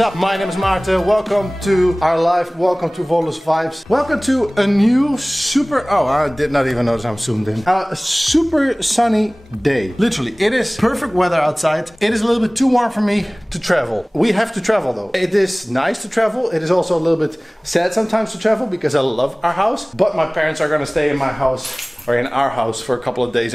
afternoon, or evening. What is up? My name is Maarten. Welcome to our live. Welcome to Volos Vibes. Welcome to a new super. Oh, I did not even notice I'm zoomed in. A super sunny day. Literally, it is perfect weather outside. It is a little bit too warm for me to travel. We have to travel though. It is nice to travel. It is also a little bit sad sometimes to travel because I love our house. But my parents are gonna stay in my house or in our house for a couple of days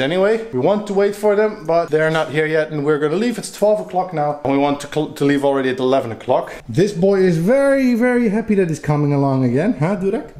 anyway. We want to wait for them, but they're not here yet and we're gonna leave. It's 12 o'clock now and we want to, to leave already at 11 o'clock. This boy is very, very happy that he's coming along again, huh, Durek?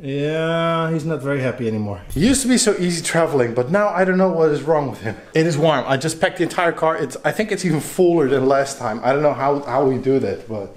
Yeah, he's not very happy anymore. He used to be so easy traveling, but now I don't know what is wrong with him. It is warm. I just packed the entire car. It's I think it's even fuller than last time. I don't know how, how we do that, but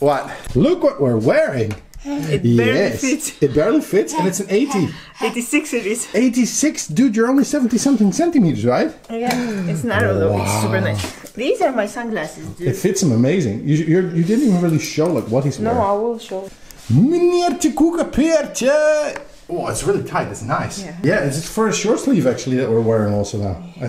what? Look what we're wearing. It barely fits. It barely fits, and it's an 80. 86 it is. 86, dude, you're only 70 something centimeters, right? Yeah, it's narrow though. It's super nice. These are my sunglasses, dude. It fits him amazing. You, you're, you didn't even really show like what he's No, wearing. I will show. Meneertje Koekenpeertje! Oh, it's really tight. It's nice. Yeah. Yeah, it's for a short sleeve actually that we're wearing also now. I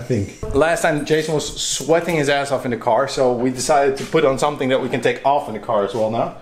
think. Last time Jason was sweating his ass off in the car, so we decided to put on something that we can take off in the car as well now.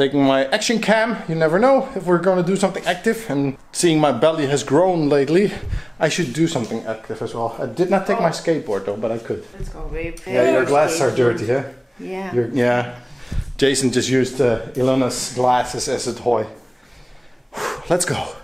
Taking my action cam, you never know if we're gonna do something active. And seeing my belly has grown lately, I should do something active as well. I did not take my skateboard though, but I could. Let's go, babe. Yeah, your glasses are dirty, huh? Yeah. Your, yeah. Jason just used uh, Ilona's glasses as a toy. Let's go.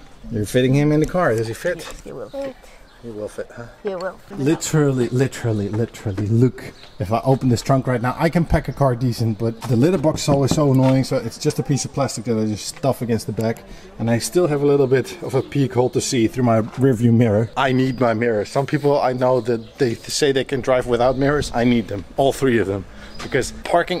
You're fitting him in the car. Does he fit? He will fit. He will fit, huh? He will. Literally, literally, literally. Look, if I open this trunk right now, I can pack a car decent, but the litter box is always so annoying. So it's just a piece of plastic that I just stuff against the back, and I still have a little bit of a peek hole to see through my rearview mirror. I need my mirror. Some people I know that they say they can drive without mirrors. I need them, all three of them. Because parking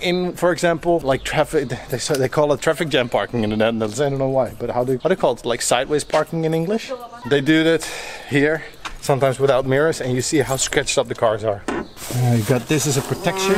in, for example, like traffic, they they call it traffic jam parking in the Netherlands. I don't know why, but how do how do they call it? Like sideways parking in English? They do that here, sometimes without mirrors, and you see how sketched up the cars are. Uh, you got this as a protection.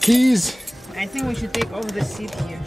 Keys. I think we should take over the seat here.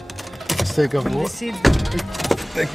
Let's take off. The seat.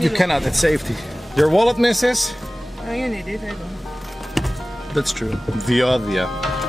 You cannot. It's safety. Your wallet, missus. Oh, you need it. I don't. That's true. Via via.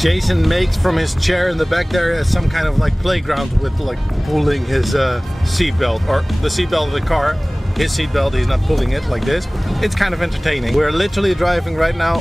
Jason makes from his chair in the back there some kind of like playground with like pulling his uh, seatbelt or the seatbelt of the car. His seatbelt, he's not pulling it like this. It's kind of entertaining. We're literally driving right now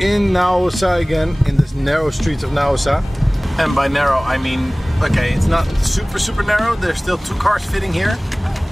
in Naousa again, in this narrow streets of Naousa. And by narrow, I mean, okay, it's not super, super narrow. There's still two cars fitting here,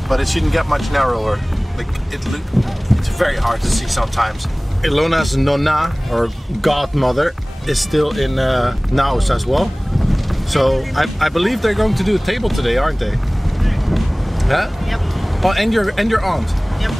but it shouldn't get much narrower. Like, it, it's very hard to see sometimes. Ilona's nonna, or godmother, is still in uh, Naousa as well. So I, I believe they're going to do a table today, aren't they? Huh? Yep. Oh, and your and your aunt. Yep.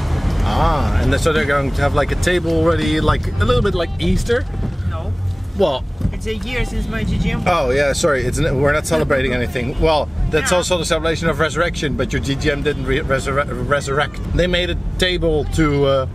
Ah, and so they're going to have like a table already, like a little bit like Easter. No. Well, It's a year since my GGM. oh yeah, sorry, it's we're not celebrating anything. Well, that's Yeah. also the celebration of resurrection, but your GGM didn't re- resurre- resurrect. They made a table to uh,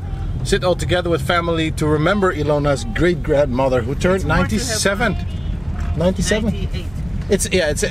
sit all together with family to remember Ilona's great grandmother who turned 97. 97. 98. It's yeah. It's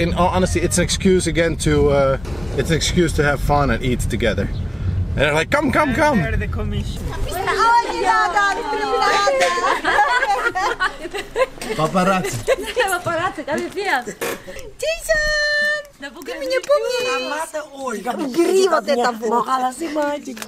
in all honesty, it's an excuse again to uh, it's an excuse to have fun and eat together. And they're like, come, come, come. Paparazzi. Paparazzi. Ты меня помнишь? Убери вот это вот. Мальчик.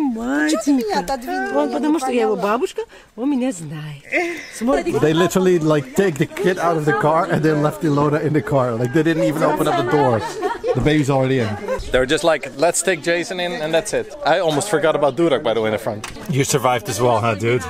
Мальчик. Ты меня отодвинула? Он потому что я его бабушка, он меня знает. They literally like take the kid out of the car and then left Ilona in the car. Like they didn't even open up the door. The baby's already in. They were just like, let's take Jason in and that's it. I almost forgot about Durak by the way in the front. You survived as well, huh dude?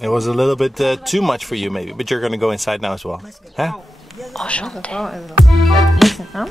It was a little bit uh, too much for you maybe, but you're gonna go inside now as well. Huh? О, желтый. Listen up.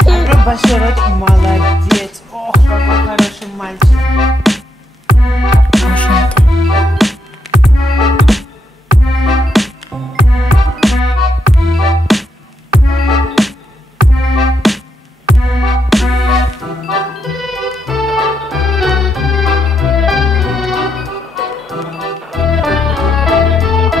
Опять большой рот. Молодец. Ох, какой хороший мальчик.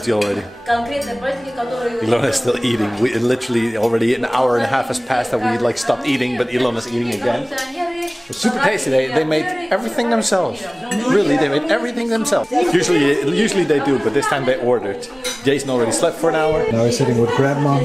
plenty already. Ilona is still eating. We literally already an hour and a half has passed that we like stopped eating, but Ilona's eating again. It's super tasty. They, they made everything themselves. Really, they made everything themselves. Usually, usually they do, but this time they ordered. Jason already slept for an hour. Now he's sitting with grandma.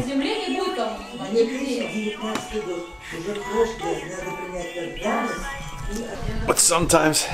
But sometimes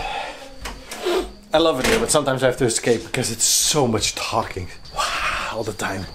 I love it here, but sometimes I have to escape because it's so much talking all the time.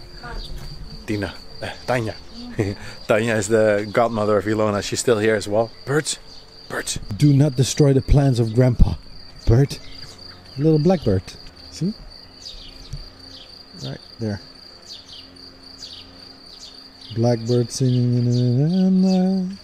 Dina, uh, Tanya. Tanya is the godmother of Ilona. She's still here as well. Bert, Bert. Do not destroy the plans of Grandpa. Bert, little blackbird. See? Right there. Blackbird singing. Na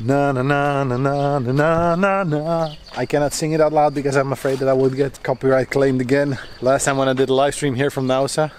na na na na na na na na. I cannot sing it out loud because I'm afraid that I would get copyright claimed again. Last time when I did a live stream here from Naousa,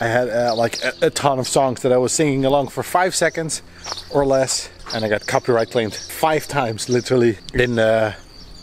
I had uh, like a, a ton of songs that I was singing along for five seconds or less, and I got copyright claimed five times, literally in uh,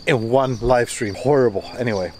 in one live stream. Horrible. Anyway,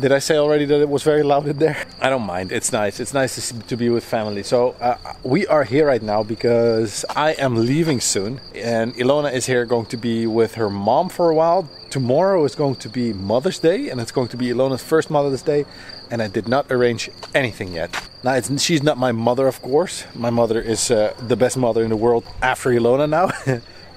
did I say already that it was very loud in there? I don't mind. It's nice. It's nice to, see, to be with family. So uh, we are here right now because I am leaving soon, and Ilona is here going to be with her mom for a while. Tomorrow is going to be Mother's Day, and it's going to be Ilona's first Mother's Day, and I did not arrange anything yet. Now, it's, she's not my mother, of course. My mother is uh, the best mother in the world after Ilona now,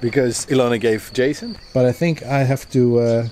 because Ilona gave Jason. But I think I have to. Uh,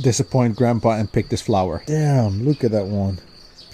disappoint grandpa and pick this flower. Damn, look at that one.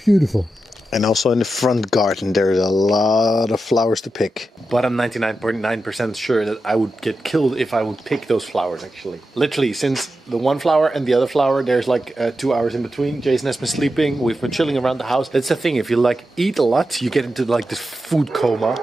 Beautiful. And also in the front garden, there's a lot of flowers to pick. But I'm 99.9% sure that I would get killed if I would pick those flowers, actually. Literally, since the one flower and the other flower, there's like uh, two hours in between. Jason has been sleeping, we've been chilling around the house. That's the thing, if you like eat a lot, you get into like this food coma.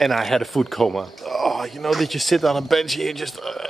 And I had a food coma. Oh, you know that you sit on a bench here and just. Uh,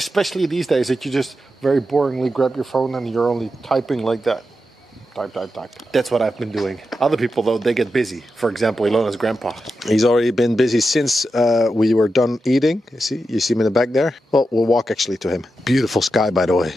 especially these days that you just very boringly grab your phone and you're only typing like that. Type, type, type. That's what I've been doing. Other people, though, they get busy. For example, Ilona's grandpa. He's already been busy since uh, we were done eating. You see, you see him in the back there. Well, we'll walk actually to him. Beautiful sky, by the way.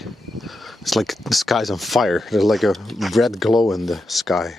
It's like the sky's on fire. There's like a red glow in the sky.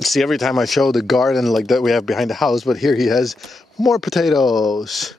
See, every time I show the garden like that we have behind the house, but here he has more potatoes.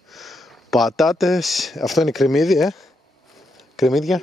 Πατάτες, αυτό είναι κρεμμύδι, ε. Κρεμμύδια.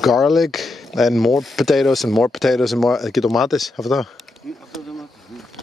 Garlic and more potatoes and more potatoes and more... και ντομάτες, αυτό.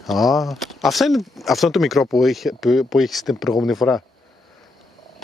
Α, αυτό είναι, αυτό είναι το μικρό που είχε, που, που είχες την προηγούμενη φορά.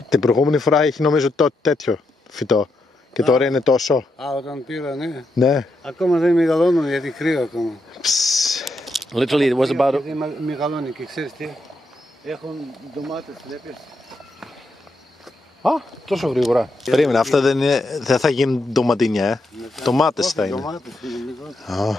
Την προηγούμενη φορά είχε νομίζω το τέτοιο φυτό. Και τώρα είναι τόσο. Α, όταν πήρα, ναι. Ναι. Ακόμα δεν μεγαλώνουν γιατί κρύο ακόμα. Literally, it was about... Γιατί με- μεγαλώνει και ξέρεις τι. Έχουν ντομάτες, βλέπεις. Α, τόσο γρήγορα. Περίμενε, αυτά δεν, είναι, δεν θα γίνουν ντοματίνια, ε. Ντομάτες θα είναι. Ντομάτες είναι λίγο.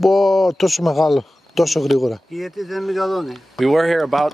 Πω, τόσο μεγάλο. τόσο γρήγορα. Και γιατί δεν μεγαλώνει. We were here about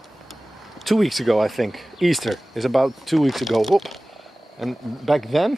two weeks ago, I think. Easter is about two weeks ago. Whoop. And back then,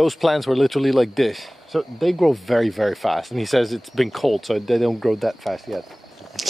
those plants were literally like this. So they grow very, very fast. And he says it's been cold, so they don't grow that fast yet.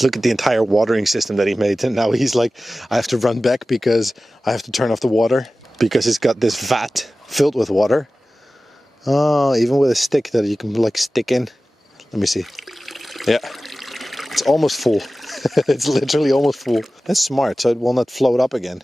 Look at the entire watering system that he made. And now he's like, I have to run back because I have to turn off the water because he's got this vat filled with water. Oh, even with a stick that you can like stick in. Let me see. Yeah, it's almost full. it's literally almost full. That's smart, so it will not float up again.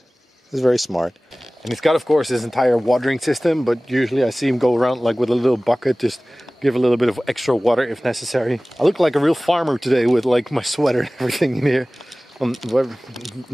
It's very smart. And he's got, of course, his entire watering system, but usually I see him go around like with a little bucket, just give a little bit of extra water if necessary. I look like a real farmer today with like my sweater and everything in here. Um, well,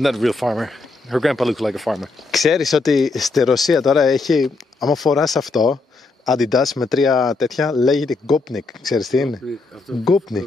not a real farmer. Her grandpa looks like a farmer. Ξέρεις ότι στη Ρωσία τώρα έχει, άμα φοράς αυτό, Adidas με τρία τέτοια, λέγεται Gopnik. Ξέρεις τι είναι? Gopnik.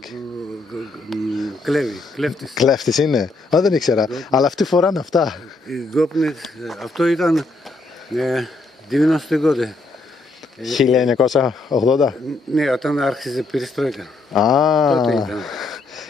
Κλέβει, κλέφτης. Κλέφτης είναι. Α, δεν ήξερα. Αλλά αυτοί φοράνε αυτά. Η Γκόπνετ, αυτό ήταν ε, δίναστικότε. 1980. Ναι, όταν άρχισε η περιστρόικα. Α, Τότε ήταν.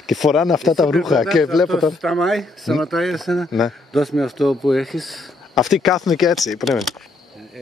και φοράνε αυτά τα ρούχα και βλέπω το... τώρα. Σταμάει, σταματάει εσένα. Ναι. Δώσ' με αυτό που έχεις. Αυτοί κάθουν και έτσι. Πρέπει.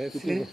Έτσι.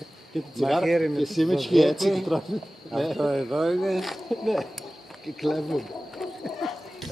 Μαχαίρι με και το σίμιτς και δόκι. έτσι και τρώνε. Αυτό εδώ είναι. Και κλέβουν.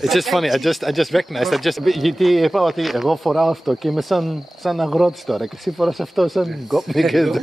It's just funny, I just, I just recognized, I just... Γιατί είπα ότι εγώ φοράω αυτό και είμαι σαν, σαν αγρότης τώρα και εσύ φοράς αυτό σαν γκόπνικ εδώ.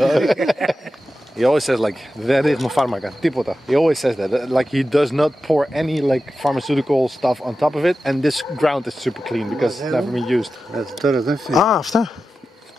He always says like, δεν ρίχνω φάρμακα, τίποτα. He always says that, like he does not pour any like pharmaceutical stuff on top of it and this ground is super clean because it's never been used. Έτσι, τώρα δεν φαίνεται. Ah, αυτά.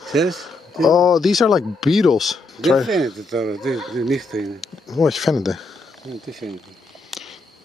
Ξέρεις, Oh, these are like beetles. δεν φαίνεται τώρα, δεν- δεν νύχτα είναι. Όχι, φαίνεται. Ε, Τι φαίνεται.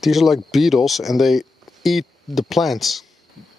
These are like beetles and they eat the plants.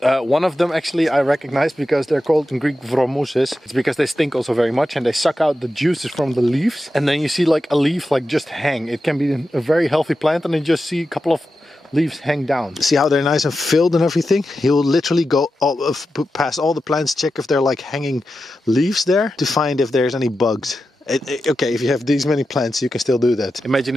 Uh, one of them actually I recognize because they're called in Greek vromouses. It's because they stink also very much and they suck out the juices from the leaves. And then you see like a leaf like just hang. It can be a very healthy plant and you just see a couple of leaves hang down. See how they're nice and filled and everything? He will literally go all, past all the plants, check if they're like hanging leaves there to find if there's any bugs. It- it- okay, if you have these many plants, you can still do that. Imagine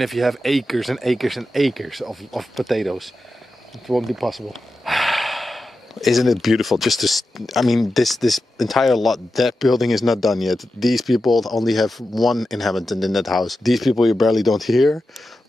if you have acres and acres and acres of, of potatoes. It won't be possible. Isn't it beautiful? Just to, I mean, this this entire lot, that building is not done yet. These people only have one inhabitant in that house. These people you barely don't hear.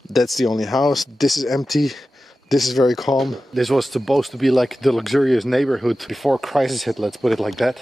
That's the only house. This is empty. This is very calm. This was supposed to be like the luxurious neighborhood before crisis hit. Let's put it like that.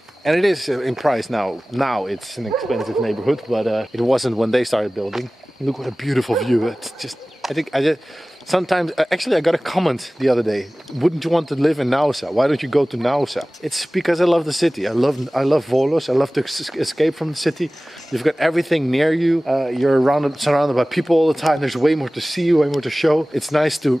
And it is in price now. Now it's an expensive neighborhood, but uh, it wasn't when they started building. Look what a beautiful view! It's just, I think, I just sometimes. uh, Actually, I got a comment the other day. Wouldn't you want to live in Naousa? Why don't you go to Naousa? It's because I love the city. I love, I love Volos. I love to escape from the city. You've got everything near you. Uh, you're around, surrounded by people all the time. There's way more to see, way more to show. It's nice to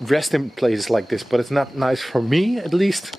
rest in places like this, but it's not nice for me, at least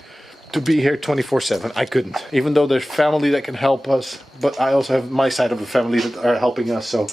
to be here 24/7. I couldn't. Even though there's family that can help us, but I also have my side of the family that are helping us. So,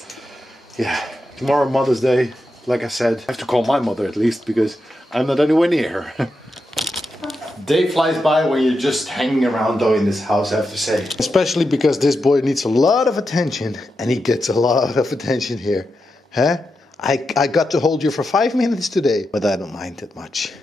yeah. Tomorrow Mother's Day, like I said, I have to call my mother at least because I'm not anywhere near her. Day flies by when you're just hanging around though in this house, I have to say. Especially because this boy needs a lot of attention and he gets a lot of attention here. Huh? I, I got to hold you for five minutes today, but I don't mind it much.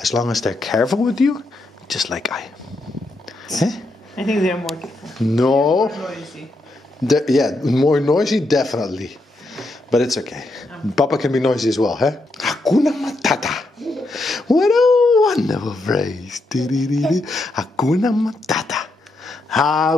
As long as they're careful with you, just like I. Huh? I think they're more careful. No. noisy. De- yeah, more noisy, definitely. But it's okay. Papa can be noisy as well, huh? Hakuna Matata. What a wonderful phrase. Hakuna Matata. Ha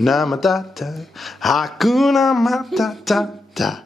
na matata. Hakuna Matata.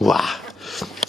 Wow.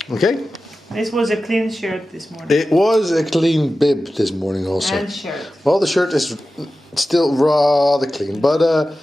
Okay? This was a clean shirt this morning. It was a clean bib this morning also. and shirt. Well, the shirt is still rather clean, but uh,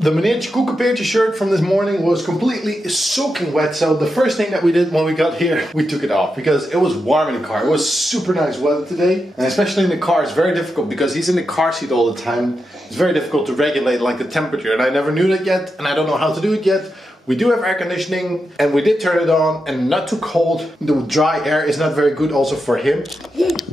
the Meneertje Koekenpeertje shirt from this morning was completely soaking wet. So the first thing that we did when we got here, we took it off because it was warm in the car. It was super nice weather today, and especially in the car, it's very difficult because he's in the car seat all the time. It's very difficult to regulate like the temperature, and I never knew that yet, and I don't know how to do it yet. We do have air conditioning and we did turn it on and not too cold. The dry air is not very good also for him.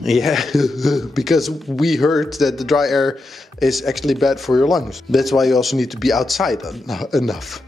Yeah, because we heard that the dry air is actually bad for your lungs. That's why you also need to be outside en- enough.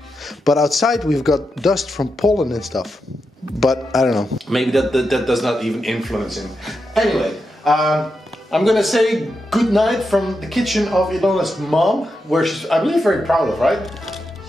But outside we've got dust from pollen and stuff. but I don't know. Maybe that, that, that does not even influence him. Anyway, um, I'm gonna say good night from the kitchen of Ilona's mom, where she's, I believe, very proud of, right?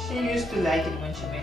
She used to like it when she made it.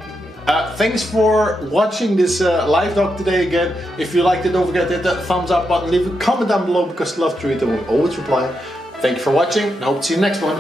Uh, thanks for watching this uh, live dog today again. If you liked it, don't forget to hit that thumbs up button. Leave a comment down below because I love to read them. We'll always reply. Thank you for watching and hope to see you next one.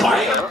Bye.